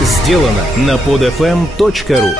сделано на podfm.ru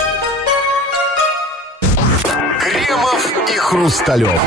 Кремов и Хрусталев.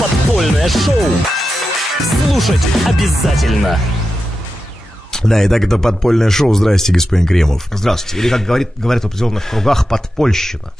Подпольное шоу. Слушать обязательно. Да, итак, это подпольное шоу. Здрасте, господин Кремов. Здравствуйте. Или, как говорит, говорят в определенных кругах, подпольщина.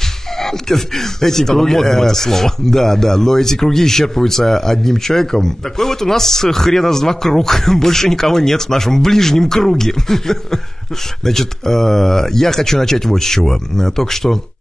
Эти круги, э, это слово. Да, да, но эти круги исчерпываются одним человеком. Такой вот у нас хрена с два круг. Больше никого нет в нашем ближнем круге. Значит, э, я хочу начать вот с чего. Э, Только что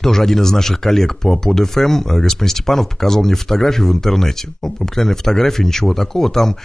тоже один из наших коллег по под FM, господин Степанов, показал мне фотографию в интернете. Ну, обыкновенная фотография, ничего такого. Там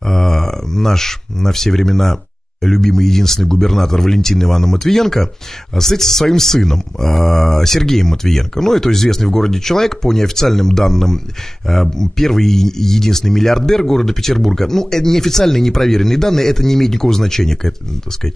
э, наш на все времена любимый единственный губернатор Валентин Ивановна Матвиенко э, стоит со своим сыном э, Сергеем Матвиенко. Ну, это известный в городе человек, по неофициальным данным, э, первый и единственный миллиардер города Петербурга. Ну, это неофициальные, непроверенные данные, это не имеет никакого значения, к, так сказать,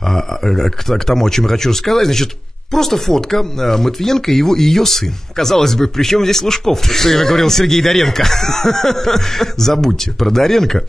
а, а, к, тому, о чем я хочу рассказать. Значит, Просто фотка э, Матвиенко и его, и ее сын. Казалось бы, при чем здесь Лужков? Что я говорил Сергей Доренко. Забудьте про Доренко.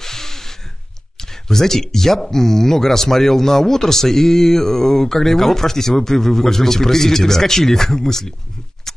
Вы знаете, я много раз смотрел на Уотерса, и э, когда его... Кого, простите, вы, вы, вы, Ой, простите, да. перескочили к мысли.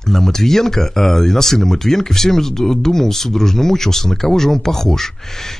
на Матвиенко э, и на сына Матвиенко все время думал, судорожно мучился, на кого же он похож.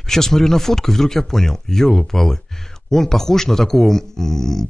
Сейчас смотрю на фотку, и вдруг я понял, елы-палы, он похож на такого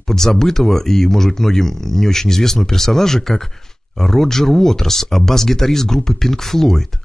подзабытого и, может быть, многим не очень известного персонажа, как Роджер Уотерс, а бас-гитарист группы Pink Floyd.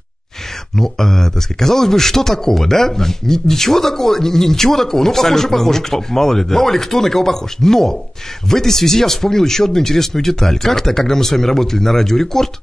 Ну, э, так сказать, казалось бы, что такого, да? Ни- ничего такого, ни- ни- ничего такого. Ну, похож и Абсолютно. похож. Ну, мало ли, да. Мало ли кто на кого похож. Но в этой связи я вспомнил еще одну интересную деталь. Как-то, когда мы с вами работали на радио Рекорд,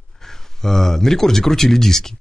э, на Рекорде крутили диски.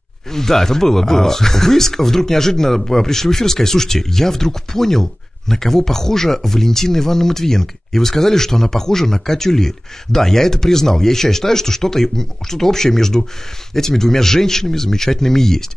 Да, это было, было. А Вы вдруг неожиданно а, пришли в эфир и сказали, слушайте, я вдруг понял, на кого похожа Валентина Ивановна Матвиенко. И вы сказали, что она похожа на Катю Лель. Да, я это признал. Я сейчас считаю, что что-то что общее между этими двумя женщинами замечательными есть.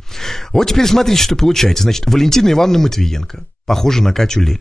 Вот теперь смотрите, что получается. Значит, Валентина Ивановна Матвиенко похожа на Катю Лель.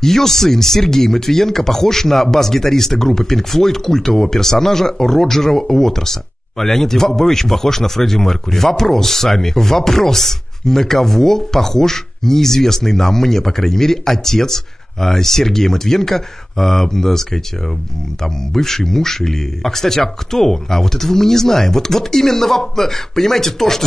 Ее сын Сергей Матвиенко похож на бас-гитариста группы Pink Floyd, культового персонажа Роджера Уотерса. А Леонид Якубович похож на Фредди Меркури. Вопрос. Сами. Вопрос. На кого похож неизвестный нам, мне, по крайней мере, отец а, Сергея Матвиенко, а, так сказать, а, там, бывший муж или... А, кстати, а кто он? А вот этого мы не знаем. Вот, вот именно, воп- понимаете, то, что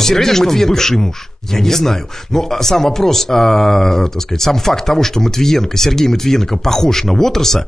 Сергей Уверены, что он Матвиенко... бывший муж? Я не знаю. Но а, сам вопрос, а, так сказать, сам факт того, что Матвиенко, Сергей Матвиенко похож на Уотерса,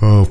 а,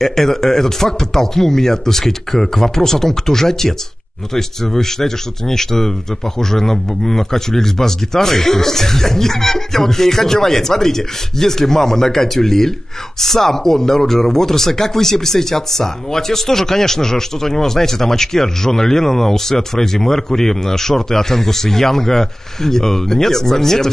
э- э- этот факт подтолкнул меня, так сказать, к, к вопросу о том, кто же отец. Ну, то есть, вы считаете, что это нечто похожее на, на Катю Лель с бас-гитарой? Не- вот я и хочу понять. Смотрите, если мама на Катю Лель, сам он на Роджера Уотерса, как вы себе представите отца? Ну, отец тоже, конечно же, что-то у него, знаете, там очки от Джона Леннона, усы от Фредди Меркури, шорты от Энгуса Янга. Нет, Э, нет, Нет, нет.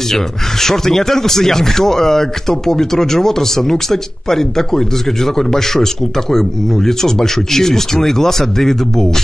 все. Шорты не от Энгуса Янга. Кто, э, помнит Роджера Уотерса, ну, кстати, парень такой, такой большой, такое, ну, лицо с большой челюстью. Искусственный глаз от Дэвида Боуи.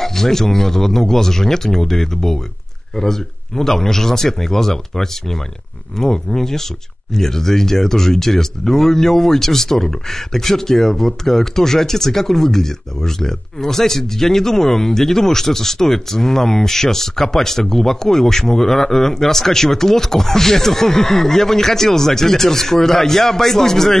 Знаете, он него одного глаза же нет у него Дэвида Боуи. Разве? Ну да, у него же разноцветные глаза, вот обратите внимание. Ну, не, не суть. Нет, это, тоже интересно. Ну, вы меня уводите в сторону. Так все-таки, вот э, кто же отец и как он выглядит, на ваш взгляд? Ну, знаете, я не думаю, я не думаю, что это стоит нам сейчас копать так глубоко и, в общем, ра- э, раскачивать лодку. Я бы не хотел знать. Питерскую, да. Я обойдусь без Славную.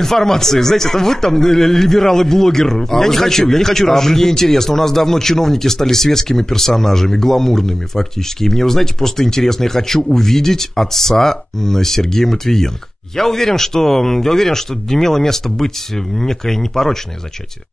информации. Знаете, это вы там э, либерал и блогер. А Я не хочу, я не хочу А мне интересно, у нас давно чиновники стали светскими персонажами, гламурными фактически. И мне, вы знаете, просто интересно, я хочу увидеть отца Сергея Матвиенко. Я уверен, что я уверен, что имело место быть некое непорочное зачатие.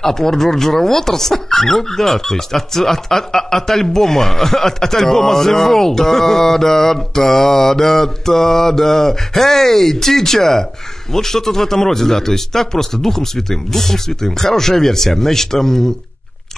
От Роджера Уотерса? Ну да, то есть от, от, от, от альбома, от, от альбома The Wall. Та-да-та-да-та-да. Эй, тича! Вот что-то в этом роде, да, то есть так просто, духом святым, духом святым. Хорошая версия. Значит, эм,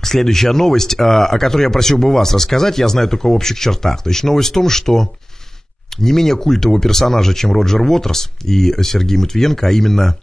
следующая новость, э, о которой я просил бы вас рассказать, я знаю только в общих чертах. Значит, новость в том, что не менее культового персонажа, чем Роджер Уотерс и Сергей Матвиенко, а именно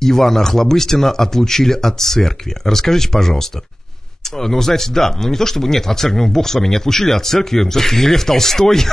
Ивана Охлобыстина отлучили от церкви. Расскажите, пожалуйста. А, Ну, знаете, да, ну не то чтобы, нет, от церкви, ну, бог с вами, не отлучили от церкви, все-таки не Лев Толстой.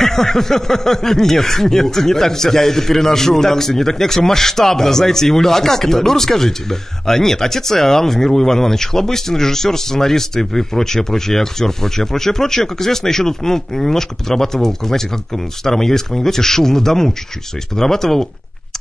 Нет, нет, не так все. Я это переношу Не так все, не так, все масштабно, знаете, его Да, а как это? Ну, расскажите, да. А, нет, отец Иоанн в миру Иван Иванович Хлобыстин, режиссер, сценарист и прочее, прочее, актер, прочее, прочее, прочее. Как известно, еще тут, ну, немножко подрабатывал, как, знаете, как в старом еврейском анекдоте, шил на дому чуть-чуть. То есть подрабатывал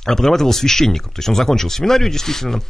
а подрабатывал священником. То есть он закончил семинарию, действительно.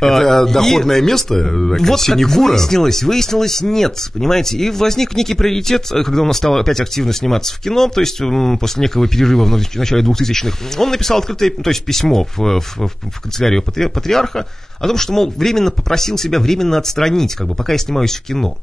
Это А, и- доходное место? такая вот как синекура? выяснилось, выяснилось нет, понимаете, и возник некий приоритет, э, когда он стал опять активно сниматься в кино, то есть после некого перерыва в нач- начале 2000-х, он написал открытое, то есть письмо в, в- в- в канцелярию патри- патриарха о том, что, мол, временно попросил себя временно отстранить, как бы, пока я снимаюсь в кино.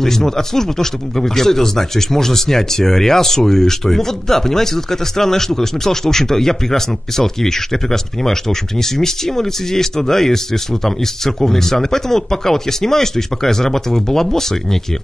То есть, ну, вот от службы, потому что... как бы, А я- что это значит? То есть можно снять э, рясу и что ну это? вот да, понимаете, тут какая-то странная штука. То есть написал, что, в общем-то, я прекрасно писал такие вещи, что я прекрасно понимаю, что, в общем-то, несовместимо лицедейство, да, и с, и с, там, и с церковной саны. Поэтому вот пока вот я снимаюсь, то есть пока я зарабатываю балабосы некие,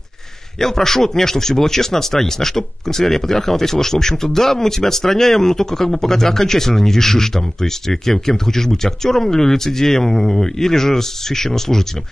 я попрошу от меня, чтобы все было честно, отстранить. На что канцелярия патриарха ответила, что, в общем-то, да, мы тебя отстраняем, но только как бы пока ты окончательно не решишь там, то есть кем, кем ты хочешь быть, актером или лицедеем, или же священнослужителем.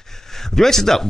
Понимаете, да,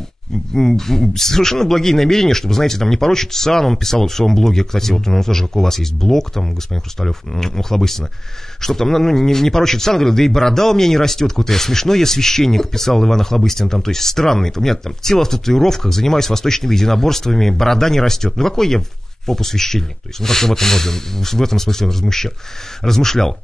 совершенно благие намерения, чтобы, знаете, там не порочить сан, он писал в своем блоге, кстати, вот он тоже, как у вас есть блог, там, господин Хрусталев, у Хлобыстина, чтобы там, ну, не, не порочить сан, говорил, да и борода у меня не растет, какой-то я смешной, я священник, писал Иван Охлобыстин, там, то есть странный, у меня там тело в татуировках, занимаюсь восточными единоборствами, борода не растет, ну какой я попу священник, то есть, ну, как-то в этом роде, в этом смысле он размыщал, размышлял.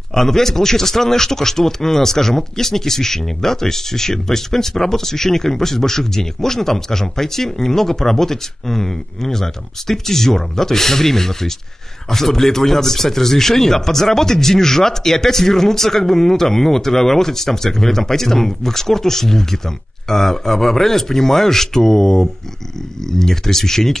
А, ну, понимаете, получается странная штука, что вот, скажем, вот есть некий священник, да, то есть, священ... то есть, в принципе, работа священниками просит больших денег. Можно там, скажем, пойти немного поработать, ну, не знаю, там, стриптизером, да, то есть, навременно, то есть, А что, для этого не надо писать разрешение? да, подзаработать деньжат и опять вернуться, как бы, ну, там, ну, вот, работать там в церкви, или там пойти там в экскорт услуги там. А, а правильно я понимаю, что некоторые священники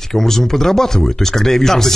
таким образом и подрабатывают? То есть, когда я вижу... вот эти-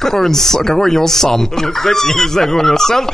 Какой, он какой у него сан? Ну, знаете, я не знаю, какой у него сан,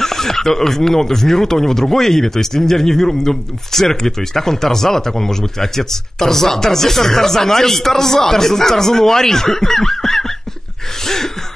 но, в- ну, в миру-то у него другое имя, то есть, не в миру, ну, в церкви, то есть, так он Тарзан, а так он может быть отец... Тарзан. Тарзан, Тарзан, Тарзанарий. Тарзан- Тарзануарий.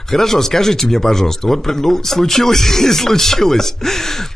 Хорошо, скажите мне, пожалуйста, вот, ну, случилось и случилось.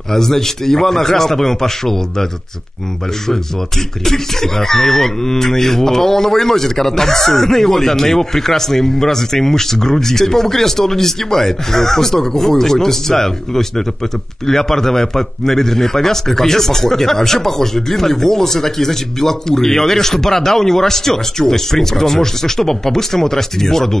А, значит, Иван Прекрасно Охлоб... бы ему пошел, да, этот большой золотой крест. Да, На его, на А, его, по-моему, он его и носит, когда танцует. на его, да, на его прекрасные развитые мышцы груди. Кстати, то есть. по-моему, крест он и не снимает после того, как Ну, то уходит есть, ну, из да, то есть, это, это леопардовая набедренная повязка. Вообще крест. похож. Нет, вообще похож. Длинные волосы такие, знаете, белокурые. Я уверен, что борода у него растет. Растет, То есть, в принципе, он 100%. может, если что, по- по-быстрому отрастить бороду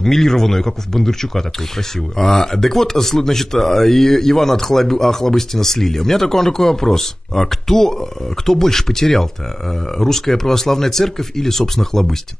милированную, как у Бондарчука, такую красивую. А, так вот, значит, а, Ивана Охлоб- Охлобыстина слили. У меня такой, такой вопрос. А кто, кто больше потерял-то? А, Русская православная церковь или, собственно, Хлобыстин?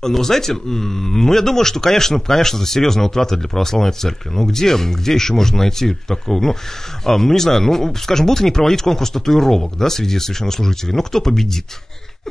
Ну, знаете, ну, я думаю, что, конечно, конечно, это серьезная утрата для православной церкви. Ну, где, где еще можно найти такого, ну, а, ну, не знаю, ну, скажем, будут они проводить конкурс татуировок, да, среди священнослужителей. Ну, кто победит?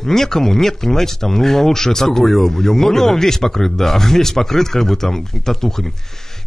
Некому, нет, понимаете, там, ну, лучше Сколько у него? У него много, Ну, да? весь покрыт, да, весь покрыт, как бы, там, татухами.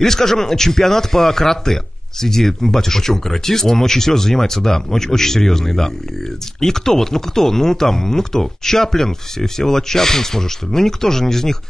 Или, скажем, чемпионат по карате среди батюшек. Почему каратист? Он очень серьезно занимается, да, очень, очень серьезный, да. И кто вот, ну кто, ну там, ну кто, Чаплин, все, Всеволод Чаплин сможет, что ли? Ну никто же из них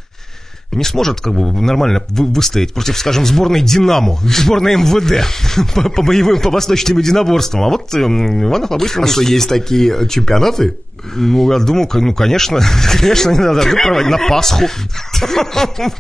не сможет как бы нормально вы- выстоять против, скажем, сборной «Динамо», сборной МВД по, по боевым, по восточным единоборствам. А вот эм, Иван Охлобыстин... А что, есть такие чемпионаты? Ну, я думаю, ну, конечно, конечно, они должны проводить на Пасху.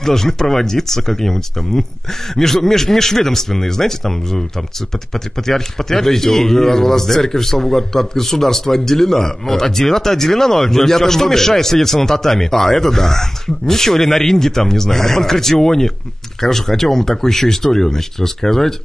Должны проводиться как-нибудь там. ну, Между, меж- межведомственные, знаете, там, там патриархи, патриархи. Смотрите, и- у нас- церковь, слава богу, от, государства отделена. Ну, вот отделена-то отделена, но Ну, а что мешает садиться на татами? А, это да. Ничего, или на ринге там, не знаю, на панкратионе. Хорошо, хотел вам такую еще историю, значит, рассказать.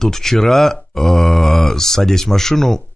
Тут вчера, э, садясь в машину,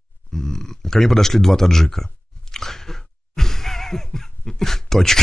ко мне подошли два таджика. Точка.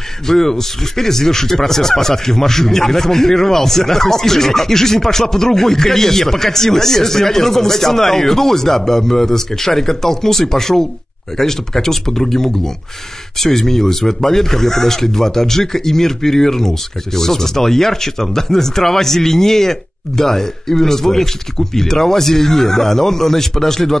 Вы ус- успели завершить процесс посадки в машину? Или на этом он прервался? да? И, жизнь, и жизнь пошла по другой колее, покатилась конечно, по конечно. другому Знаете, сценарию. Оттолкнулась, да, так сказать, шарик оттолкнулся и пошел, конечно, покатился под другим углом. Все изменилось в этот момент, ко мне подошли два таджика, и мир перевернулся, как Солнце стало ярче, там, да, трава зеленее. Да, То именно есть вы у так. них все-таки купили. Трава зеленее, да. Но он, значит, подошли два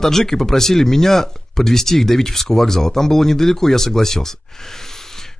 таджика и попросили меня подвести их до Витебского вокзала. Там было недалеко, я согласился.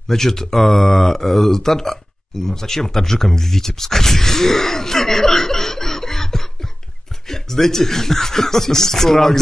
Значит, а, э, Ну, Зачем таджикам в Витебск? знаете, Витебского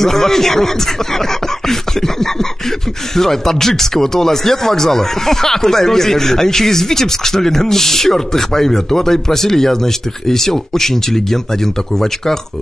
Слушай, таджикского-то у нас нет вокзала. Куда им ехать? Они через Витебск, что ли? Черт их поймет. Вот они просили, я, значит, их и сел очень интеллигентно, один такой в очках, э,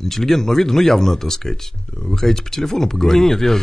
интеллигентного вида, ну, явно, так сказать. Вы хотите по телефону поговорить? Нет, я...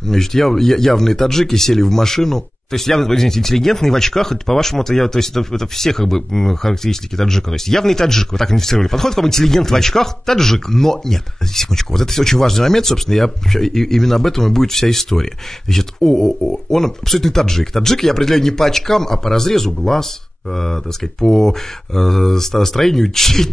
Значит, явные таджики сели в машину. То есть явно, извините, интеллигентный в очках, по-вашему, это, я, то есть это, это все как бы характеристики таджика. То есть явный таджик, вы так идентифицировали. Подходит к вам интеллигент в очках, таджик. Но нет, секундочку, вот это очень важный момент, собственно, я, именно об этом и будет вся история. Значит, о, о, о, он абсолютно таджик. Таджик я определяю не по очкам, а по разрезу глаз, э, так сказать, по э, ст- строению че-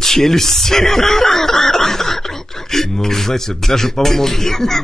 челюсти. Ну, знаете, даже, по-моему,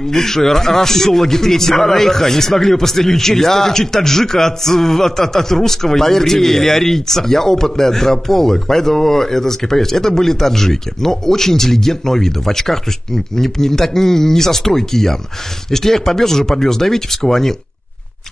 лучшие ра- расологи Третьего Рейха не смогли бы по состоянию челюсти Я- отличить таджика от, от, от, от русского еврея мне, или арийца. Я опытный антрополог, поэтому, это, поверьте, это были таджики, но очень интеллигентного вида, в очках, то есть ну, не, не так, не со стройки явно. Значит, я их подвез, уже подвез до Витебского, они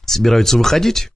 собираются выходить,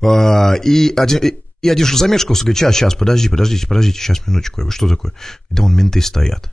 а, и один, и- один что замешкался, говорит, сейчас, сейчас, подожди, подождите, подождите, сейчас, минуточку. Я говорю, что такое? Да вон менты стоят.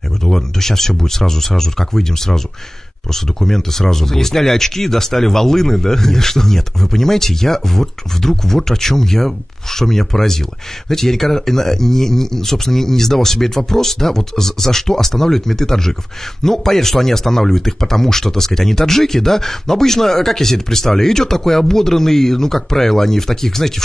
Я говорю, да ладно, да сейчас все будет сразу, сразу, как выйдем сразу. Просто документы сразу Они будут. сняли очки, достали волыны, да? Что? Нет, вы понимаете, я вот вдруг вот о чем я, что меня поразило. Знаете, я никогда, не, не- собственно, не, не задавал себе этот вопрос, да, вот за, за что останавливают меты таджиков. Ну, понятно, что они останавливают их потому, что, так сказать, они таджики, да, но обычно, э, как я себе это представляю, идет такой ободранный, ну, как правило, они в таких, знаете, в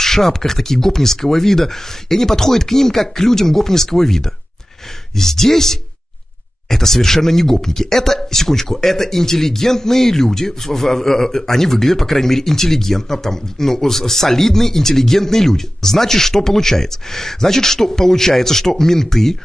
шапках, такие гопнинского вида, и они подходят к ним, как к людям гопнинского вида. Здесь это совершенно не гопники. Это, секундочку, это интеллигентные люди. Э, Они выглядят, по крайней мере, интеллигентно, там, ну, солидные, интеллигентные люди. Значит, что получается? Значит, что получается, что менты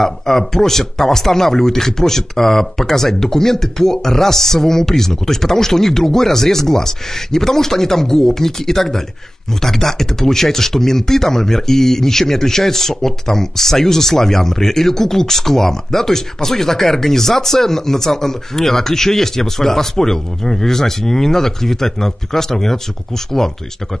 просят, там, останавливают их и просят а, показать документы по расовому признаку. То есть потому, что у них другой разрез глаз. Не потому, что они там гопники и так далее. Ну, тогда это получается, что менты там, например, и ничем не отличаются от там Союза славян, например, или Куклукс-клама. Да, то есть, по сути, такая организация... на- национ- Нет, отличия есть, я бы с вами Да. поспорил. Вы знаете, не, надо клеветать на прекрасную организацию Куклус-клан, то есть такая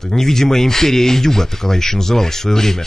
невидимая империя юга, так она еще называлась в свое время.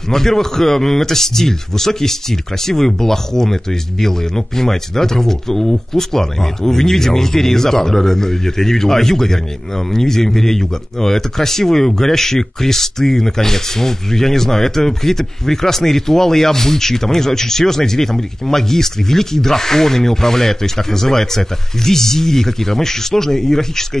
Ну, во-первых, эм, это стиль, высокий стиль, красивые балахоны, то есть белые, ну, понимаете, да? У кого? У Клус-клана имеет, в невидимой я уже империи думал, Запада. Да, да, да, нет, я не видел. А, юга, вернее, э, невидимая империя юга. Э, Это красивые горящие кресты, наконец. Ну, я не знаю, это какие-то прекрасные ритуалы и обычаи. Там, они же очень серьезное отделение, там были какие-то магистры, великие драконами управляют, то есть так называется это. Визири какие-то, там очень сложная иерархическая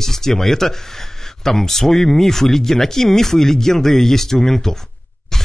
система. И это там свой миф и легенда. Какие мифы и легенды есть у ментов?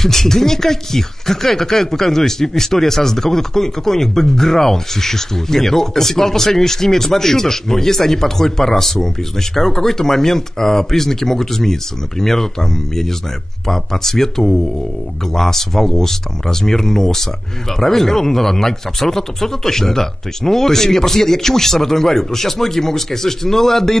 Да никаких. Какая, какая, какая то есть, история создана, какой, какой, какой у них бэкграунд существует? Нет, ну, по- секундочку. по сравнению с ними это Смотрите, чудо, что ну, ли? если они подходят по расовому признаку, значит, в какой-то момент а, признаки могут измениться. Например, там, я не знаю, по, по цвету глаз, волос, там, размер носа. Да, Правильно? размер, да, на- абсолютно, абсолютно точно, да. То есть, ну, То есть, это- я просто я, я к чему сейчас об этом говорю? Потому что сейчас многие могут сказать, слушайте, ну ладно, и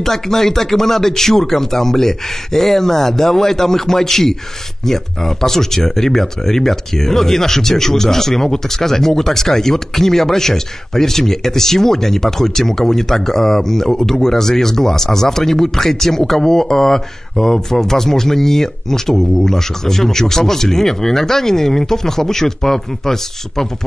так, на- и так им и надо чуркам там, бля. Э, на, давай там их мочи. Нет, а, послушайте, ребят, ребятки. многие э, наши те- бывшие да. слушатели могут так сказать. Могут так сказать. И вот к ним я обращаюсь. Поверьте мне, это сегодня они подходят тем, у кого не так а, м, другой разрез глаз, а завтра они будут подходить тем, у кого, а, а, в- возможно, не... Ну что у наших Всё равно вдумчивых по- слушателей? Нет, иногда они ментов нахлобучивают по, по, по- по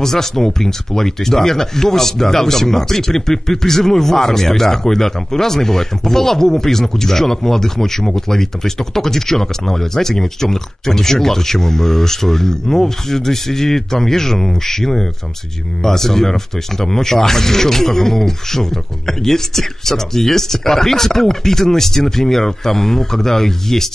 возрастному принципу ловить. То есть Да, примерно до вось- а, да, до там, 18. при, при- при- при- призывной возраст, Армия, то есть да. такой, да, там разные бывают. Там, по Вот. половому признаку девчонок молодых ночью могут ловить. Там, то есть только, только девчонок останавливать, знаете, где-нибудь в темных, А темных девчонки-то углах. чем им, э, что... Ну, среди, там есть же мужчины, там, среди А, среди- милиционеров, то есть, ну, там, ночью, А. ну, как, ну, что вы такое? Есть? Все-таки есть? По принципу упитанности, например, там, ну, когда есть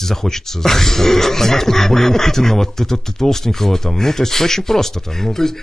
захочется, знаете, там, есть, какого-то более упитанного, толстенького, там, ну, то есть, очень просто, там, ну, То есть,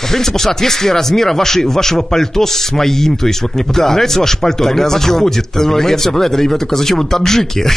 по принципу соответствия размера вашей, вашего пальто с моим, то есть, вот мне Да. нравится ваше пальто, оно тогда мне зачем... подходит, там, я понимаете? все понимаю, ребята, только зачем им таджики?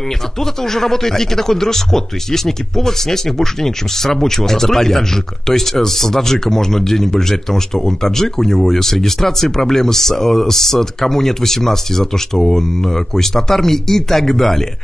Нет, а тут это уже работает некий такой дресс-код, то есть, есть некий повод снять с них больше денег, чем с рабочего, со Это стройки понятно. таджика. То есть э, с таджика можно денег больше взять, потому что он таджик, у него с регистрацией проблемы, с, э, с кому нет 18 за то, что он э, кость от армии и так далее.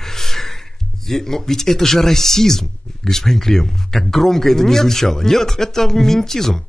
Ну, ведь это же расизм, господин Кремов. Как громко это не звучало. Нет? это ментизм.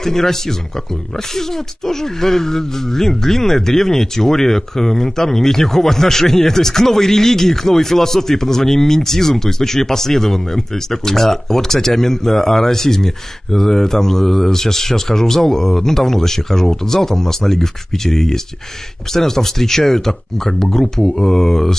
Это не расизм какой. Расизм это тоже дли- длинная древняя теория к ментам не имеет никакого отношения. То есть к новой религии, к новой философии под названием ментизм, то есть очень опосредованная. То есть такой А, вот, кстати, о, мен- о расизме. Э, Там э, сейчас, сейчас хожу в зал, э, ну, давно, точнее, хожу в этот зал, там у нас на Лиговке в Питере есть. И постоянно там встречаю так, как бы группу э,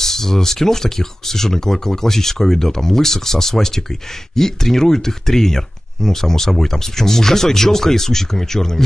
скинов таких, совершенно кла- кла- классического вида, там, лысых, со свастикой, и тренирует их тренер. Ну, само собой, там, причем С мужик косой взрослый. челкой и с усиками черными.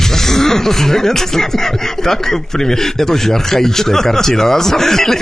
Так, пример. Это очень архаичная картина. на самом деле.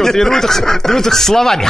Их словами.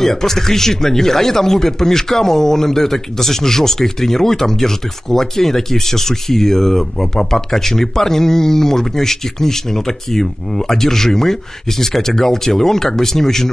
Нет. Просто кричит на них. Нет, они там лупят по мешкам, он им дает достаточно жестко их тренирует, там держит их в кулаке, они такие все сухие, э, по- подкачанные парни, может быть, не очень техничные, но такие одержимые, если не сказать оголтелые. Он как бы с ними очень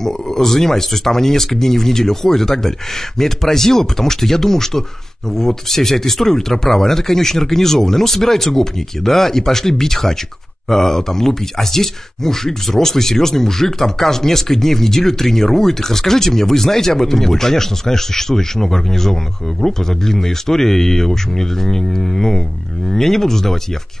занимается, то есть там они несколько дней в неделю ходят и так далее. Меня это поразило, потому что я думал, что вот вся, вся эта история ультраправая, она такая не очень организованная. Ну, собираются гопники, да, и пошли бить хачиков а, там лупить. А здесь мужик, взрослый, серьезный мужик, там каждый, несколько дней в неделю тренирует их. Расскажите мне, вы знаете об этом Нет, ну, больше? конечно, конечно, существует очень много организованных э, групп, это длинная история, и, в общем, не- не- ну, я не буду сдавать явки.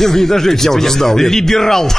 Я уже сдал. Либерал.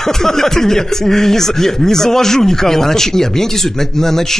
Нет, не за- не заложу Нет, никого. а нет, меня интересует,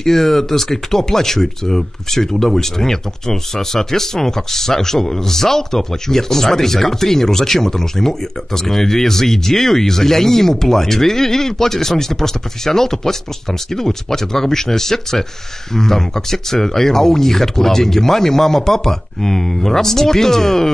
э, так сказать, кто оплачивает все это удовольствие? Нет, ну, кто, со- соответственно, ну, как, что, зал кто оплачивает? Нет, ну смотрите, тренеру зачем это нужно? Ему, э, так сказать, Ну, за идею и за Или они деньги. ему платят? Или, или- или платят, если он действительно просто профессионал, то платят просто там скидываются, платят, как обычная секция, там, как секция аэробики. а у них откуда плавания. деньги? Маме, мама, папа? Работа,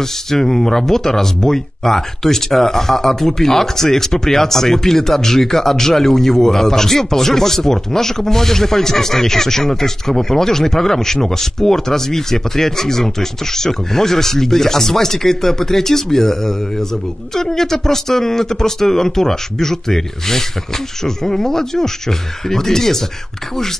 Стипендия? работа, разбой, А, то есть а, а, а, отлупили... акции, экспроприации. Отлупили таджика, отжали у него... Да, э, там, пошли, 100 положили в спорт. У нас же как бы молодежная политика стоящая, очень, ну, то есть как бы молодежные программы очень много. Спорт, развитие, патриотизм, то есть это же все как бы. Ну, озеро Селигер. А свастика это патриотизм, я, э, я забыл? Да это просто, это просто антураж, бижутерия, знаете. Ну, что, ну, молодежь, что же, Вот интересно, вот какой же с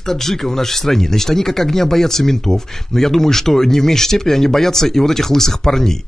таджиком в нашей стране? Значит, они как огня боятся ментов, но я думаю, что не в меньшей степени они боятся и вот этих лысых парней.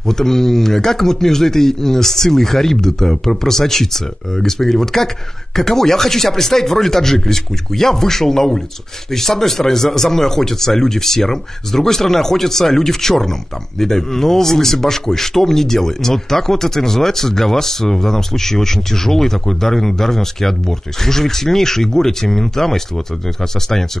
Вот как вот между этой м, Сциллой и Харибдой-то про- просочиться, э, господин Григорий? Вот как, каково? Я хочу себя представить в роли таджика, на секундочку. Я вышел на улицу. То есть, с одной стороны, за, за мной охотятся люди в сером, с другой стороны, охотятся люди в черном, там, и, да, Ну, с лысой башкой. Что мне делать? Ну, так вот это и называется для вас э, в данном случае очень тяжелый такой дарвин, дарвиновский отбор. То есть вы же ведь сильнейший горе тем ментам, если вот э, останется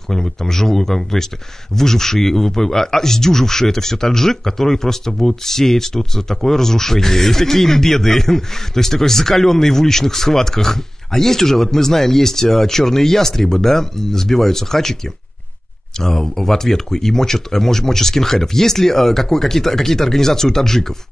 какой-нибудь там живой, то есть выживший, а, а, сдюживший это все таджик, который просто будет сеять тут такое разрушение и такие беды. То есть такой закаленный в уличных схватках. А есть уже, вот мы знаем, есть э, черные ястребы, да, сбиваются хачики э, в ответку и мочат, э, моч- мочат скинхедов. Есть ли э, какой- какие-то какие организации у таджиков?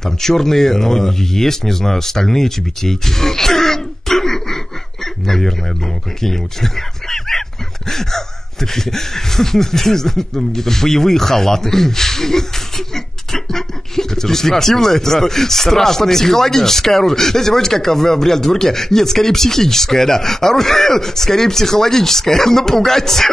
Там черные... Ну, э, есть, не знаю, стальные тюбетейки. Наверное, я думаю, какие-нибудь. Такие, ну, какие-то боевые халаты. Это Эффективное, страшно, это стра- страшно, психологическое оружие. Знаете, помните, как в, в реальном дурке? Нет, скорее психическое, да. Оружие скорее психологическое. Напугать.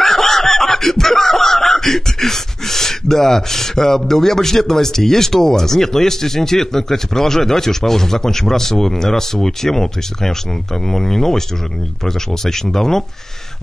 Да. Э, У меня больше нет новостей. Есть что у вас? Нет, но есть интересно, кстати, продолжать, давайте уж положим, закончим расовую, расовую тему, то есть, конечно, не новость уже, произошло достаточно давно,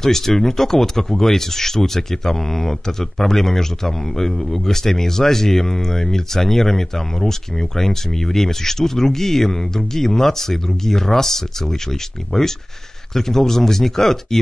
то есть, не только, вот, как вы говорите, существуют всякие там вот проблемы между там э, гостями из Азии, милиционерами, там, русскими, украинцами, евреями, существуют и другие, другие нации, другие расы, целые человеческие, не боюсь, которые каким-то образом возникают, и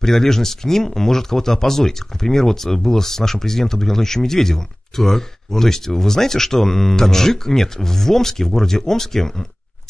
принадлежность к ним может кого-то опозорить. Например, вот было с нашим президентом Дмитрием Анатольевичем Медведевым. Так. То есть, вы знаете, что... Таджик? Нет, в Омске, в городе Омске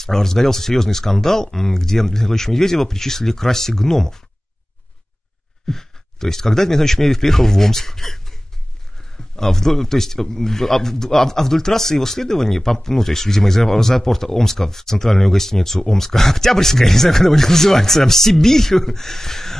разгорелся серьезный скандал, где Дмитрия Анатольевича Медведева причислили к расе гномов. То есть, когда Дмитрий Медведев приехал в Омск, а вдоль, то есть, а, а- а вдоль трассы его следования, ну, то есть, видимо, из аэро- из аэропорта Омска в центральную гостиницу Омска, Октябрьская, не знаю, как она у них называется, там, Сибирь,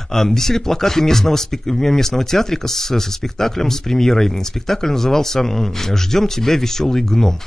а, висели плакаты местного, спек- местного театрика с, со спектаклем, с премьерой. Спектакль назывался «Ждем тебя, веселый гном».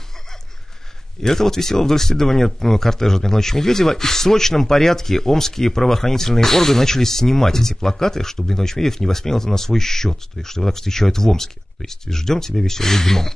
И это вот висело вдоль следования ну, кортежа Дмитрия Владимировича Медведева. И в срочном порядке омские правоохранительные органы начали снимать эти плакаты, чтобы Дмитрий Владимирович Медведев не воспринял это на свой счет. То есть, что его так встречают в Омске. То есть, ждем тебя, веселый гном.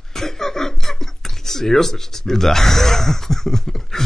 Серьезно, что ли? Да.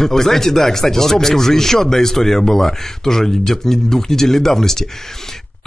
А Вы знаете, да, кстати, с Омском же еще одна история была, тоже где-то не- двухнедельной давности.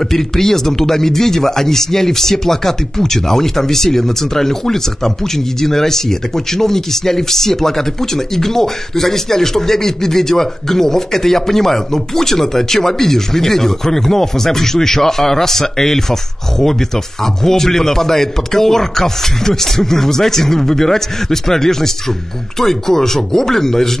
Перед приездом туда Медведева они сняли все плакаты Путина, а у них там висели на центральных улицах, там Путин, Единая Россия. Так вот, чиновники сняли все плакаты Путина и гно... То есть они сняли, чтобы не обидеть Медведева гномов, это я понимаю. Но Путина-то чем обидишь, Нет, Медведева? ну, кроме гномов, мы знаем, существует еще а- а, раса эльфов, хоббитов, А гоблинов, подпадает под какую? орков. То есть, ну, вы знаете, ну, выбирать, то есть принадлежность Что, кто, что, гоблин? Это же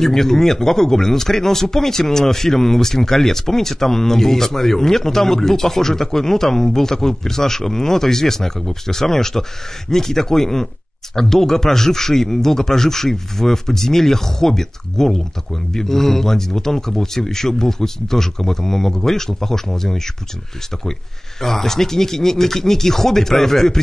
не... Нет, ну, нет, ну какой гоблин? Ну, скорее, ну, вы помните фильм «Властелин колец»? Помните, там Не, был... не так- смотрел. Нет, ну там вот был эти фильмы. такой, ну там был такой персонаж, ну это известное как бы сравнение, что некий такой долго проживший, долго проживший в, в подземельях хоббит, горлум такой, он mm блондин. Вот он как бы вот еще был, хоть тоже как бы там много говорит, что он похож на Владимира Ильича Путина. То есть такой. А, то есть некий, некий, некий, некий хоббит при, при, при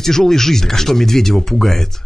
тяжелой жизни. Так а что Медведева пугает?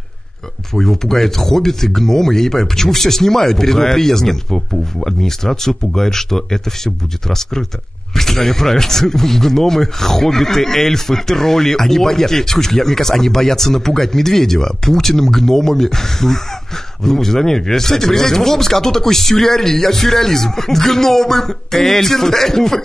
Его пугают хоббиты, гномы, я не понимаю, почему все снимают пугает, перед его приездом? Нет, администрацию пугает, что это все будет раскрыто. Нами правят гномы, хоббиты, эльфы, тролли, они орки. Боя... Скучка, я, мне кажется, они боятся напугать Медведева Путиным, гномами. Ну, Вы думаете, да, нет, Кстати, приезжайте в Омск, а тут такой сюрреализм, я сюрреализм. Гномы, Путин, эльфы.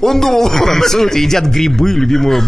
Он думал... Танцуют, едят грибы, любимую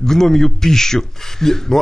гномию пищу. Ну,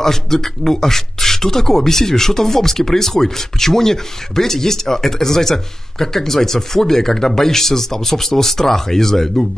а что такого? Объясните мне, что там в Омске происходит? Почему не... Понимаете, есть... А, это, это называется... Как, как называется? Фобия, когда боишься там, собственного страха, я не знаю. Ну,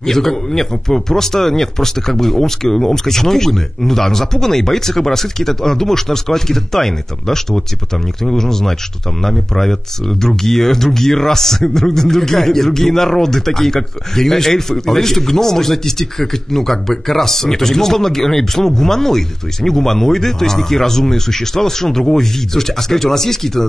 нет, это как... ну, нет, ну просто, нет, просто как бы омская, омская чиновничество... Ну да, она запугана и боится как бы раскрыть какие-то... Она думает, что она раскрывает какие-то тайны там, да, что вот типа там никто не должен знать, что там нами правят другие, другие расы, другие, нет, другие ну, народы, такие а, как я не эльфы. А уверен, что гнома можно отнести к, ну как бы к расам. Нет, то есть, гном... безусловно, безусловно, гуманоиды, то есть они гуманоиды, то есть а. некие разумные существа, совершенно другого вида. Слушайте, а скажите, у нас есть какие-то,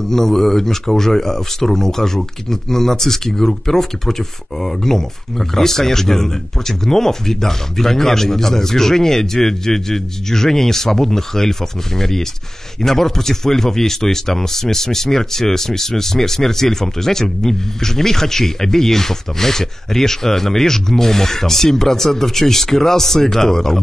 ну, немножко уже в сторону ухожу, какие-то нацистские группировки против э, гномов? Как есть, конечно, против гномов? Да, там, великаны, Конечно, не там, знаю, движение, движение несвободных эльфов, например, есть. И наоборот, против эльфов есть, то есть там смерть, э, смерть, смерть эльфам. То есть, знаете, не, не бей хачей, а бей эльфов, там, знаете, режь, э, там, режь гномов. Там. 7% человеческой расы, да, кто там,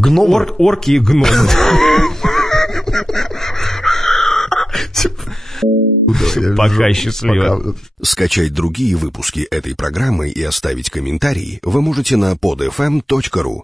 гномы? Ор, орки и гномы. Пока счастливо. Скачать другие выпуски этой программы и оставить комментарии вы можете на podfm.ru.